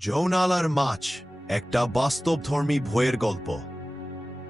যৌনালার মাছ, একটা বাস্তবধর্মী ভয়ের গল্প।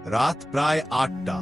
রাত প্রায় আটটা।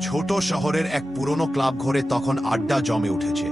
ছোট শহরের এক পুরনো ক্লাব ঘরে তখন আড্ডা জমে উঠেছে।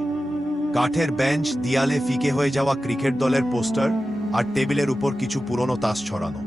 কাঠের বেঞ্চ, দিয়ালে ফিকে হয়ে যাওয়া ক্রিকেট দলের পোস্টার আর টেবিলের উপর কিছু পুরনো তাস ছড়ানো।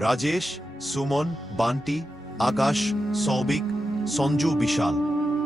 রাজেশ, সুমন, বান্টি, আকাশ সৌবিক সঞ্জু, বিশাল,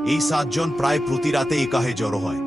এই সাতজন প্রায় প্রতি রাতে একাহে জড়ো হয়।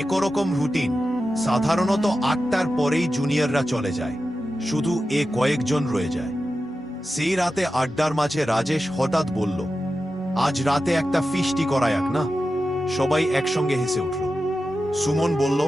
একরকম রুটিন। সাধারণত আটটার পরেই জুনিয়ররা চলে যায়। শুধু এ কয়েকজন রয়ে যায়। সেই রাতে আড্ডার মাঝে রাজেশ হঠাৎ বলল, আজ রাতে একটা ফিস্টি করা করায়াক না? সবাই একসঙ্গে হেসে উঠল। সুমন বলল,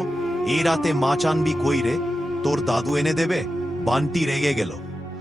এই রাতে মাছ আনবি কই রে? তোর দাদু এনে দেবে? বান্টি রেগে গেল।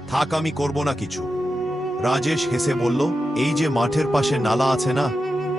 থাক, আমি করব না কিছু। রাজেশ হেসে বলল, এই যে মাঠের পাশে নালা আছে না,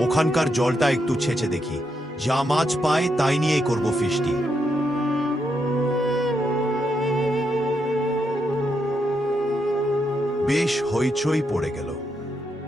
ওখানকার জলটা একটু ছেঁচে দেখি। যা মাছ পায় তাই নিয়েই করব ফিস্টি। বেশ হইচই পড়ে গেল।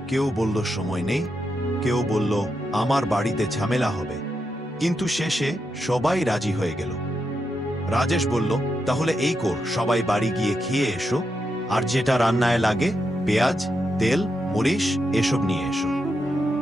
কেউ বলল, সময় নেই। কেউ বলল, আমার বাড়িতে ঝামেলা হবে। কিন্তু শেষে সবাই রাজি হয়ে গেল। রাজেশ বলল, তাহলে এই কর, সবাই বাড়ি গিয়ে খেয়ে এসো। আর যেটা রান্নায় লাগে, পেঁয়াজ, তেল, মরিচ, এসব নিয়ে এসো।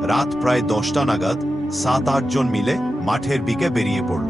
রাত প্রায় দশটা নাগাদ সাত আটজন মিলে মাঠের দিকে বেরিয়ে পড়ল।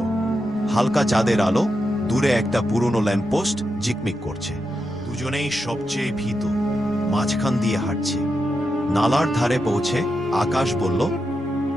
হালকা চাঁদের আলো, দূরে একটা পুরনো ল্যাম্পপোস্ট জিকমিক করছে। দুজনেই সবচেয়ে ভীত। মাঝখান দিয়ে হাঁটছে। নালার ধারে পৌঁছে আকাশ বলল,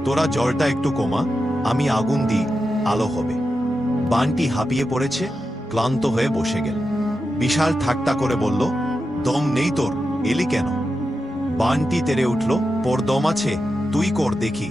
তোরা জলটা একটু কমা, আমি আগুন দিই, আলো হবে। বানটি হাঁপিয়ে পড়েছে, ক্লান্ত হয়ে বসে গেল। বিশাল ঠাট্টা করে বলল, দম নেই তোর, এলি কেন? বানটি তেরে উঠল পর দম আছে, তুই কর দেখি।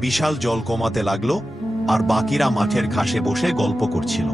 বিশাল জল কমাতে লাগল, আর বাকিরা মাঠের ঘাসে বসে গল্প করছিল।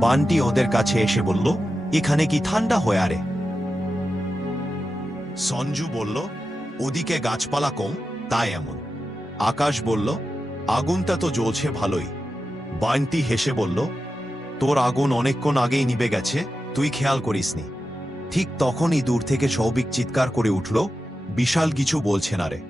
বানটি ওদের কাছে এসে বলল, এখানে কি ঠান্ডা হয় আরে? সঞ্জু বলল, ওদিকে গাছপালা কম, তাই এমন। আকাশ বলল, আগুনটা তো জ্বলছে ভালোই। বান্টি হেসে বলল, তোর আগুন অনেকক্ষণ আগেই নিবে গেছে, তুই খেয়াল করিসনি। ঠিক তখনই দূর থেকে সৌভিক চিৎকার করে উঠল, বিশাল কিছু বলছে না রে।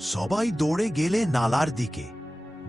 সবাই দৌড়ে গেলে নালার দিকে।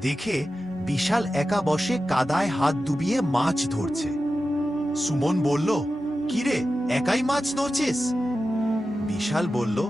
দেখে বিশাল একা বসে কাদায় হাত ডুবিয়ে মাছ ধরছে। সুমন বলল কিরে একাই মাছ ধরছিস বিশাল বলল,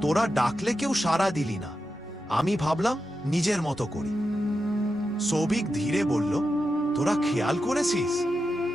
তোরা ডাকলে কেউ সাড়া দিলি না। আমি ভাবলাম নিজের মতো করি। সৌভিক ধীরে বলল, তোরা খেয়াল করেছিস?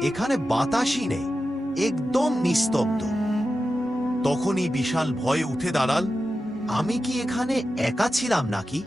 এখানে বাতাসই নেই, একদম নিস্তব্ধ। তখনই বিশাল ভয়ে উঠে দাঁড়াল, আমি কি এখানে একা ছিলাম নাকি?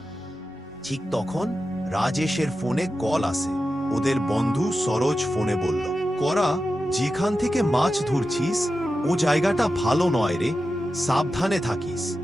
ঠিক তখন রাজেশের ফোনে কল আসে। ওদের বন্ধু সরোজ ফোনে বলল, করা যেখান থেকে মাছ ধরছিস, ও জায়গাটা ভালো নয় রে, সাবধানে থাকিস।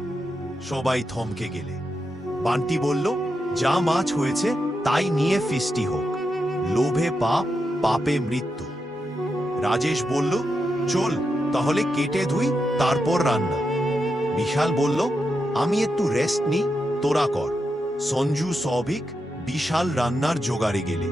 সবাই থমকে গেলে। বান্টি বলল, যা মাছ হয়েছে, তাই নিয়ে ফিস্টি হোক। লোভে পাপ, পাপে মৃত্যু। রাজেশ বলল, চল, তাহলে কেটে ধুই, তারপর রান্না। বিশাল বলল, আমি একটু রেস্ট নি তোরা কর। সঞ্জু সৌভিক বিশাল রান্নার জোগাড়ে গেলে।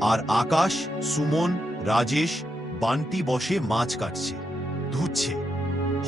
আর আকাশ, সুমন, রাজেশ বান্টি বসে মাছ কাটছে, ধুচ্ছে।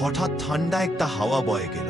হঠাৎ ঠান্ডা একটা হাওয়া বয়ে গেল।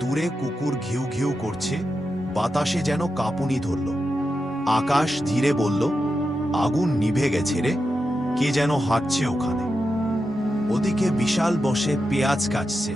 দূরে কুকুর ঘিউ ঘিউ করছে, বাতাসে যেন কাঁপুনি ধরল। আকাশ ধীরে বলল, আগুন নিভে গেছে রে, কে যেন হাঁটছে ওখানে? ওদিকে বিশাল বসে পেঁয়াজ কাটছে।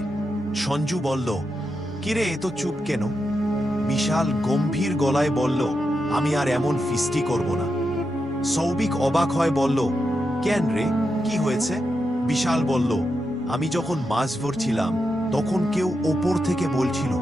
সঞ্জু বলল, কিরে এত চুপ কেন? বিশাল গম্ভীর গলায় বলল, আমি আর এমন ফিস্টি করব না। সৌভিক অবাক হয় বলল কেন রে কি হয়েছে? বিশাল বলল, আমি যখন মাছ ধরছিলাম, তখন কেউ ওপর থেকে বলছিল,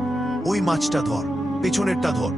ওই মাছটা ধর, পেছনেরটা ধর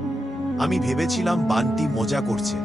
আমি ভেবেছিলাম বানটি মজা করছে,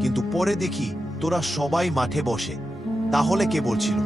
কিন্তু পরে দেখি তোরা সবাই মাঠে বসে, তাহলে কে বলছিল?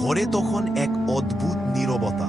ঘরে তখন এক অদ্ভুত নীরবতা,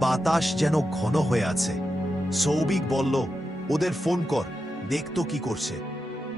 বাতাস যেন ঘন হয়ে আছে। সৌভিক বলল, ওদের ফোন কর দেখতো কি করছে।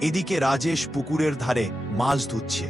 এদিকে রাজেশ পুকুরের ধারে মাছ ধুচ্ছে।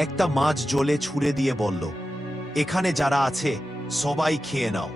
একটা মাছ জলে ছুঁড়ে দিয়ে বলল, এখানে যারা আছে, সবাই খেয়ে নাও।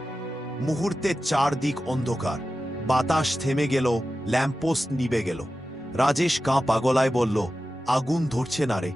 মুহূর্তে চারদিক অন্ধকার। বাতাস থেমে গেল ল্যাম্পোস্ট নিবে গেল। রাজেশ কাঁ পাগলায় বলল, আগুন ধরছে না রে।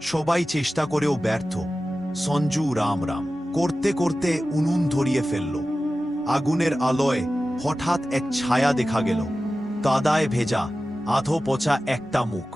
সবাই চেষ্টা করেও ব্যর্থ। সঞ্জু রাম রাম। করতে করতে উনুন ধরিয়ে ফেলল। আগুনের আলোয় হঠাৎ এক ছায়া দেখা গেল। কাদায় ভেজা, আধো পচা একটা মুখ।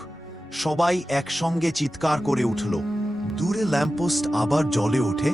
সবাই একসঙ্গে চিৎকার করে উঠল। দূরে ল্যাম্পোস্ট আবার জলে ওঠে,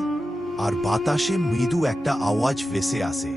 আর বাতাসে মৃদু একটা আওয়াজ ভেসে আসে।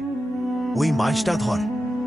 ওই মাছটা ধর,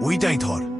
ওইটাই ধর।